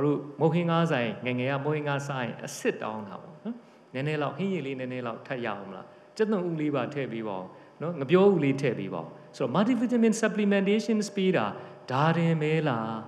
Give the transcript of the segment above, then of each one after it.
ကျွန်တော်တို့မုတ်ဟင်းကားဆိုင်ငငယ်ကမုတ်ဟင်းကားဆိုင်အစ်စ်တောင်းတာပေါ့နော်နည်းနည်းလောက်ဟင်းရည်လေးနည်းနည်းလောက်ထပ်ရအောင်မလားကျက်သွန်ဥလေးပါထည့်ပေးပါအောင်နော်ငပြောဥလေးထည့်ပေးပါအောင်ဆိုတော့ multivitamin supplementation ပေးတာဒါတင်မဲလား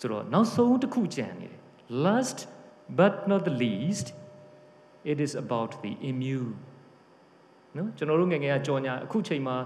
ဆိုတော့နောက်ဆုံးတစ်ခုကြံနေတယ် last but not the least it is about the immune နော်ကျွန်တော်တို့ငငယ်ကကြော်ညာအခုချိန်မှာ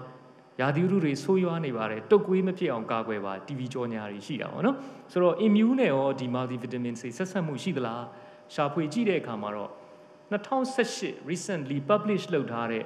ရာသီဥတုတွေဆိုးရွားနေပါတယ်တုတ်ကွေးမဖြစ်အောင်ကာကွယ်ပါ TV ကြော်ညာတွေရှိတာပေါ့နော်ဆိုတော့ immune နဲ့ရောဒီ multivitamin C ဆက်ဆက်မှုရှိသလားရှာဖွေကြည့်တဲ့အခါမှာတော့2018 recently publish လုပ်ထားတဲ့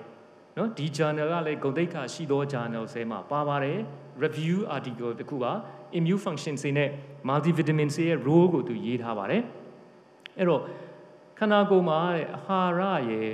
နော်ဒီ journal ကလည်းဂုဏ်သိက္ခာရှိသော journal ဆဲမှာပါပါတယ် review article တခုပါ immune function တွေနဲ့ multivitamin C ရဲ့ role ကိုသူရေးထားပါတယ်အဲ့တော့ခန္ဓာကိုယ်မှာတဲ့အာဟာရရဲ့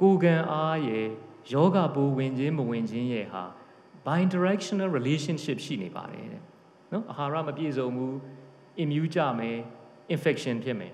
ကိုယ်ကံအားရဲ့ယောဂပိုးဝင်ခြင်းမဝင်ခြင်းရဲ့ဟာ bidirectional relationship ရှိနေပါတယ်တဲ့နော်အာဟာရမပြည့်စုံဘူး immune ကြမယ် infection ဖြစ်မယ်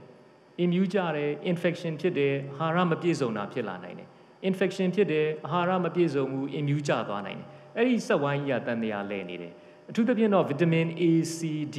immune ကြတယ် infection ဖြစ်တယ်အာဟာရမပြည့်စုံတာဖြစ်လာနိုင်တယ် infection ဖြစ်တယ်အာဟာရမပြည့်စုံဘူး immune ကြသွားနိုင်တယ်အဲ့ဒီစက်ဝိုင်းကြီးကတန်တရားလဲနေတယ်အထူးသဖြင့်တော့ vitamin A C D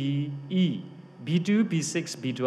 E B2 B6 B12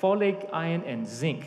folic iron and zinc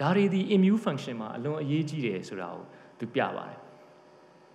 ဒါတွေဒီ immune function မှာအလွန်အရေးကြီးတယ်ဆိုတာကိုသူပြပါတယ်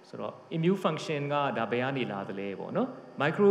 ဆိုတော့ immune function ကဒါဘယ်ကနေလာသလဲပေါ့နော် micro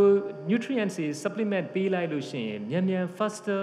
nutrients တွေ supplement ပေးလိုက်လို့ရှိရင်မြန်မြန် faster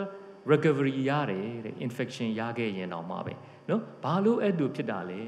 recovery ရတယ်တဲ့ infection ရခဲ့ရင်တော့မှာပဲနော်ဘာလို့အဲ့လိုဖြစ်တာလဲ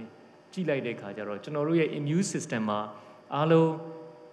ကြည့်လိုက်တဲ့ခါကျတော့ကျွန်တော်တို့ရဲ့ immune system မှာအားလုံး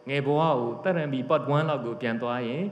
ငယ်ဘဝကိုတက်ရန်ပြီး part 1လောက်ကိုပြန်သွားရင်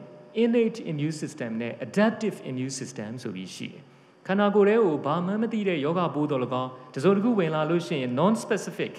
innate immune system နဲ့ adaptive immune system ဆိုပြီးရှိတယ်ခန္ဓာကိုယ်ထဲကိုဘာမှမသိတဲ့ယောဂပိုးတော်လကောင်းတစုံတစ်ခုဝင်လာလို့ရှိရင် non specific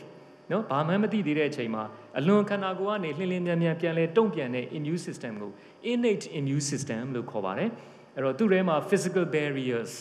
နော်ဘာမှမသိသေးတဲ့အချိန်မှာအလွန်ခန္ဓာကိုယ်ကနေလှင်းလင်းမြန်မြန်ပြန်လဲတုံ့ပြန်တဲ့ immune system ကို innate immune system လို့ခေါ်ပါတယ်အဲ့တော့သူ့ထဲမှာ physical barriers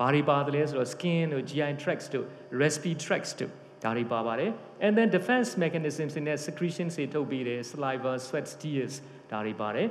ဘာတွေပါတယ်လဲဆိုတော့ skin တို့ GI tracts တို့ respiratory tracts တို့ဒါတွေပါပါတယ် and then defense mechanisms နဲ့ secretions တွေထုတ်ပြီးတယ် saliva sweat tears ဒါတွေပါတယ်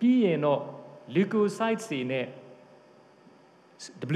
ပြီးရင်တော့ leukocytes တွေနဲ့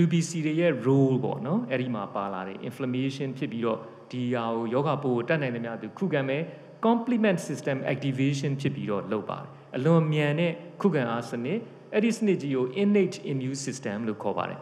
WBC တွေရဲ့ role ပေါ့နော်အဲ့ဒီမှာပါလာတယ် inflammation ဖြစ်ပြီးတော့ဒီဟာကိုယောဂပိုးကိုတတ်နိုင်သမျှသူခုခံမယ် complement system activation ဖြစ်ပြီးတော့လုပ်ပါတယ်အလွန်မြန်တဲ့ခုခံအားစနစ်အဲ့ဒီစနစ်ကြီးကို innate immune system လို့ခေါ်ပါတယ်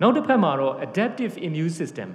နောက်တစ်ဖက်မှာတော့ adaptive immune system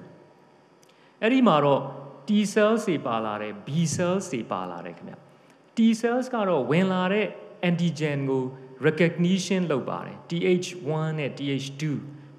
အဲ့ဒီမှာတော့ T cells တွေပါလာတယ် B cells တွေပါလာတယ်ခင်ဗျ T cells ကတော့ဝင်လာတဲ့ antigen ကို recognition လုပ်ပါတယ် TH1 နဲ့ TH2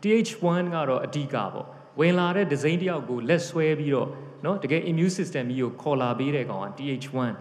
TH1 ကတော့အဓိကပေါ့ဝင်လာတဲ့ဒဇိန်တယောက်ကိုလက်ဆွဲပြီးတော့เนาะတကယ် immune system ကြီးကိုခေါ်လာပေးတဲ့ကောင်က TH1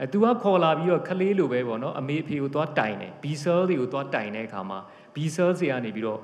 အဲသူကခေါ်လာပြီးတော့ခလေးလိုပဲပေါ့နော်အမေအဖေကိုသွားတိုင်တယ် B cell တွေကိုသွားတိုင်တဲ့အခါမှာ B cell တွေကနေပြီးတော့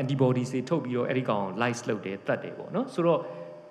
antibody တွေထုတ်ပြီးတော့အဲ့ဒီကောင် lyse လုပ်တယ်တတ်တယ်ပေါ့နော်ဆိုတော့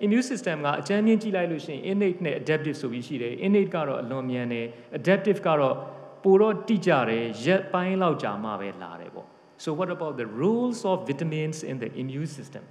immune system ကအကြမ်းမြင့်ကြည့်လိုက်လို့ရှိရင် innate နဲ့ adaptive ဆိုပြီးရှိတယ် innate ကတော့အလွန်မြန်တယ် adaptive ကတော့ပိုတော့တိကျတယ်ရက်ပိုင်းလောက်ကြာမှပဲလာတယ်ပေါ့ so what about the rules of vitamins in the immune system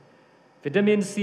vitamin C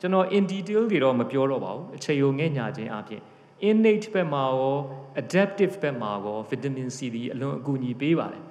ကျွန်တော် in detail တွေတော့မပြောတော့ပါဘူးအချိန်ုံငဲ့ညာခြင်းအပြင် innate ဘက်မှာရော adaptive ဘက်မှာရော vitamin C ဒီအလွန်အကူအညီပေးပါတယ်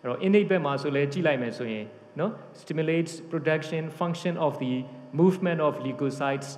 အဲ့တော့ innate ဘက်မှာဆိုလဲကြည့်လိုက်မယ်ဆိုရင်နော် stimulates production function of the movement of leukocytes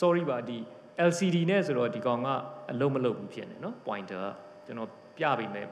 sorry ပါဒီ LCD နဲ့ဆိုတော့ဒီကောင်ကအလုံးမလုံးဘူးဖြစ်နေနော် pointer ကျွန်တော်ပြပေးမယ်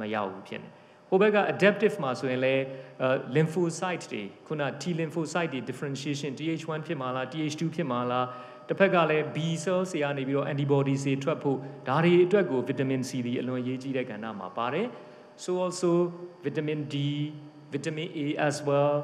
မရောက်ဘူးဖြစ်နေ ဟိုဘက်က adaptive မှာဆိုရင်လဲ lymphocyte တွေခုန T lymphocyte တွေ differentiation TH1 ဖြစ်မှာလား TH2 ဖြစ်မှာလားတစ်ဖက်ကလည်း B cells တွေကနေပြီးတော့ antibodies တွေထွက်ဖို့ဒါတွေအတွက်ကို vitamin C ဒီအလွန်ရေးကြီးတဲ့ကဏ္ဍမှာပါတယ် so also vitamin D vitamin A as well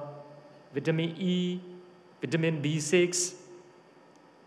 vitamin E vitamin B6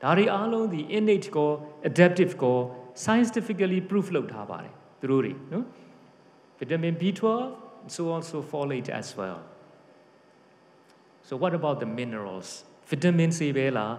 ဒါတွေအားလုံးဒီ innate ကို adaptive ကို scientifically proof လုပ်ထားပါတယ်သူတို့တွေနော် vitamin B12 so also folate as well so what about the minerals vitamin C ပဲလား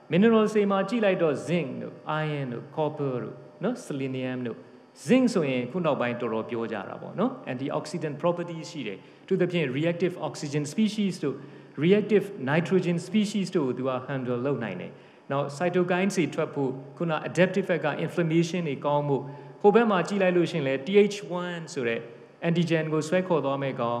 minerals တွေမှာကြည့်လိုက်တော့ zinc တို့ iron တို့ copper တို့နော် selenium တို့ zinc ဆိုရင်ခုနောက်ပိုင်းတော်တော်ပြောကြတာပေါ့နော် antioxidant properties ရှိတယ်သူသဖြင့် reactive oxygen species တို့ reactive nitrogen species တို့ကိုသူက handle လုပ်နိုင်တယ်နောက် cytokines တွေထွက်ဖို့ခုန adaptive effect က inflammation တွေကောင်းဖို့ဟိုဘက်မှာကြည့်လိုက်လို့ရှင်လဲ TH1 ဆိုတဲ့ antigen ကိုဆွဲခေါ်သွားမယ်ကောင်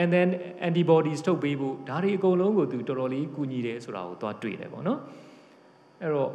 and then antibodies ထုတ်ပေးဖို့ဒါတွေအကုန်လုံးကိုသူတော်တော်လေးကူညီတယ်ဆိုတာကိုသွားတွေ့တယ်ပေါ့နော်အဲ့တော့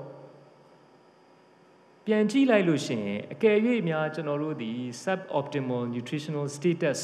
ပြန်ကြည့်လိုက်လို့ရှင်အကယ်၍များကျွန်တော်တို့ဒီ suboptimal nutritional status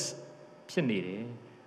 ဖြစ်နေတယ်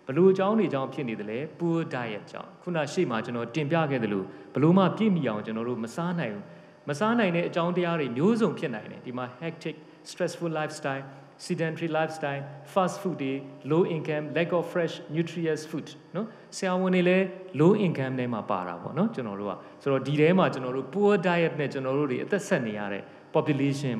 ဘလို့အကြောင်းတွေကြောင့်ဖြစ်နေတယ်လဲ poor diet ကြောင့်ခုနရှေ့မှာကျွန်တော်တင်ပြခဲ့တယ်လို့ဘလို့မှပြည့်မီအောင်ကျွန်တော်တို့မစားနိုင်ဘူးမစားနိုင်တဲ့အကြောင်းတရားတွေမျိုးစုံဖြစ်နိုင်တယ်ဒီမှာ hectic stressful lifestyle sedentary lifestyle fast food တွေ low income lack of fresh nutritious food နော်ဆရာဝန်တွေလည်း low income ထဲမှာပါတာပေါ့နော်ကျွန်တော်တို့ကဆိုတော့ဒီထဲမှာကျွန်တော်တို့ poor diet နဲ့ကျွန်တော်တို့တွေအသက်ဆက်နေရတဲ့ population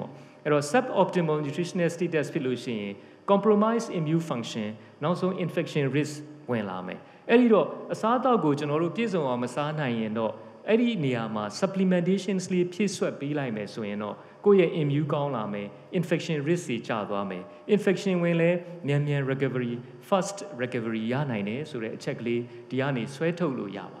ပေါ့အဲ့တော့ sub optimal nutritional status ဖြစ်လို့ရှိရင် compromise immune function နောက်ဆုံး infection risk ဝင်လာမယ်အဲ့ဒီတော့အစားအသောက်ကိုကျွန်တော်တို့ပြည့်စုံအောင်မစားနိုင်ရင်တော့အဲ့ဒီနေရာမှာ supplementation လေးဖြည့်ဆွက်ပေးလိုက်မယ်ဆိုရင်တော့ ကိုယ့်ရဲ့ immune ကောင်းလာမယ် infection risk တွေကျသွားမယ် infection ဝင်လဲမြန်မြန် recovery fast recovery ရနိုင်တယ်ဆိုတဲ့အချက်ကလေးဒီကနေဆွဲထုတ်လို့ရပါ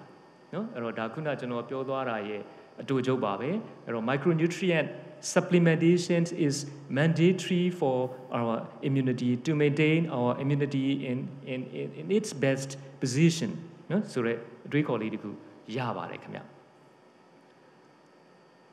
တယ်နော်အဲ့တော့ဒါခုနကျွန်တော်ပြောသွားတာရဲ့အတူချုပ်ပါပဲအဲ့တော့ micronutrient supplementation is mandatory for our immunity to maintain our immunity in in in, in its best position နော်ဆိုတော့အတွေးခေါ်လေးတခုရပါတယ်ခင်ဗျ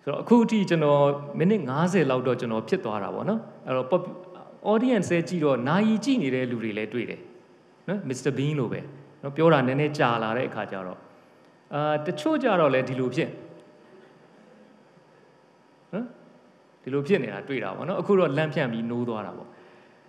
ဆိုတော့အခုအထိကျွန်တော်မိနစ်90လောက်တော့ကျွန်တော်ဖြစ်သွားတာပေါ့နော်အဲ့တော့ audience ရဲ့ကြည့်တော့နာယီကြည့်နေတဲ့လူတွေလည်းတွေ့တယ်နော် Mr Bean လို့ပဲနော်ပြောတာနည်းနည်းကြာလာတဲ့အခါကျတော့အာတချို့ကြတော့လည်းဒီလိုဖြစ်နော်ဒီလိုဖြစ်နေတာတွေ့တာပေါ့နော်အခုတော့လမ်းဖြန့်ပြီးနိုးသွားတာပေါ့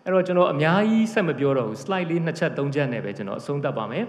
အဲ့တော့ကျွန်တော်အများကြီးဆက်မပြောတော့ဘူး slide လေးနှစ်ချက်သုံးချက်နဲ့ပဲကျွန်တော်အဆုံးသတ်ပါမယ်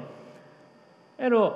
အဲ့တော့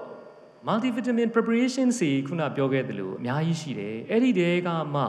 multivitamin preparation စီခုနပြောခဲ့သလိုအများကြီးရှိတယ်အဲ့ဒီတဲကမှ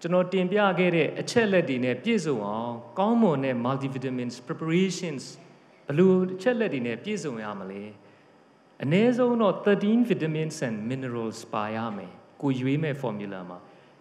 ကျွန်တော်တင်ပြခဲ့တဲ့အချက်လက်တွေနဲ့ပြည့်စုံအောင်ကောင်းမွန်တဲ့ multivitamins preparations ဘလို့အချက်လက်တွေနဲ့ပြည့်စုံရမလဲအနည်းဆုံးတော့13 vitamins and minerals ပါရမယ်ကိုရွေးမဲ့ formula မှာ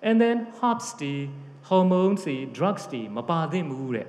and then herbs တွေ hormones တွေ drugs တွေမပါသင့်ဘူးတဲ့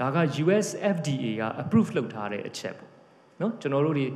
ဒါက US FDA က approve လုပ်ထားတဲ့အချက်ပေါ့နော်ကျွန်တော်တို့တွေ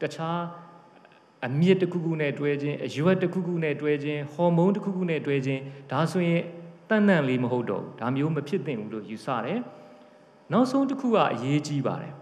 တခြား အမြင့်တစ်ခုခုနဲ့တွဲခြင်းအရွက်တစ်ခုခုနဲ့တွဲခြင်းဟော်မုန်းတစ်ခုခုနဲ့တွဲခြင်းဒါဆိုရင်တန်တန်လေးမဟုတ်တော့ဘူးဒါမျိုးမဖြစ်သင့်ဘူးလို့ယူဆတယ်နောက်ဆုံးတစ်ခုကအရေးကြီးပါတယ်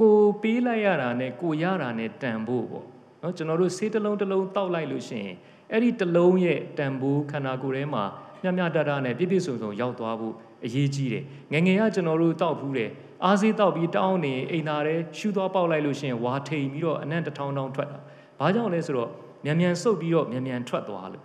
ကိုပေးလိုက်ရတာနဲ့ကိုရတာနဲ့တန်ဖို့ပေါ့နော်ကျွန်တော်တို့ဆေးတစ်လုံးတစ်လုံးတောက်လိုက်လို့ရှိရင်အဲ့ဒီတစ်လုံးရဲ့တန်ဖိုးခန္ဓာကိုယ်ထဲမှာမျှမျှတတနဲ့ပြည့်ပြည့်စုံစုံရောက်သွားဖို့အရေးကြီးတယ်ငငယ်ကကျွန်တော်တို့တောက်ဖူးတယ်အားစေးတောက်ပြီးတောင်းနေအိမ်သားတယ်ရှူသွားပေါက်လိုက်လို့ရှိရင်ဝါထိန်ပြီးတော့အနံ့တစ်ထောင်ထောင်ထွက်တာ ဘာကြောင့်လဲဆိုတော့မြန်မြန်စုပ်ပြီးတော့မြန်မြန်ထွက်သွားလို့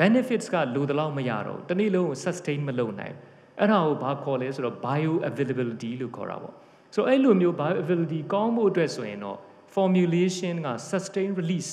benefits ကလိုတလောက်မရတော့တနေ့လုံး sustain မလုပ်နိုင်အဲ့ဒါကိုဘာခေါ်လဲဆိုတော့ bio availability လို့ခေါ်တာပေါ့ဆိုတော့အဲ့လိုမျိုး bio availability ကောင်းဖို့အတွက်ဆိုရင်တော့ formulation က sustain release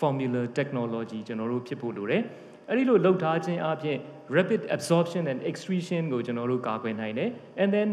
formula technology ကျွန်တော်တို့ဖြစ်ဖို့လိုတယ်အဲ့ဒီလိုလှုပ်ထားခြင်းအပြင် rapid absorption and excretion ကိုကျွန်တော်တို့ကာကွယ်နိုင်တယ် and then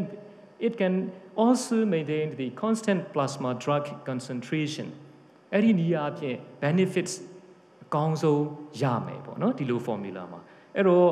it can also maintain the constant plasma drug concentration အဲ့ဒီနည်းအားဖြင့် benefits အကောင်းဆုံးရမယ်ပေါ့နော်ဒီလို formula မှာအဲ့တော့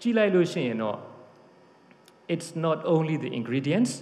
ကြည့်လိုက်လို့ရှိရင်တော့ it's not only the ingredients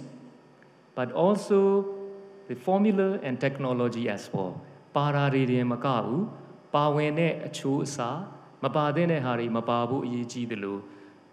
but also the formula and technology as well ပါရာတွေတင်မကဘူးပါဝင်တဲ့အချိုးအစားမပါတဲ့ဟာတွေမပါဘူးအရေးကြီးတယ်လို့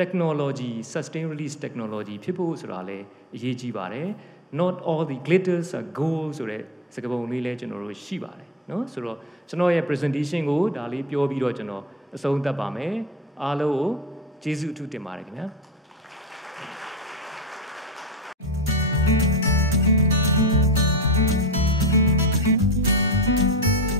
technology sustain release technology ဖြစ်ဖို့ဆိုတာလည်းအရေးကြီးပါတယ် not all the glitters are gold ဆိုတဲ့ စကားပုံလေးလည်းကျွန်တော်တို့ရှိပါတယ်နော်ဆိုတော့ကျွန်တော်ရဲ့ presentation ကိုဒါလေးပြောပြီးတော့ကျွန်တော်အဆုံးသတ်ပါမယ်အားလုံးကိုကျေးဇူးအထူးတင်ပါတယ်ခင်ဗျာ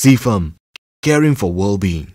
CFAM, caring for well-being.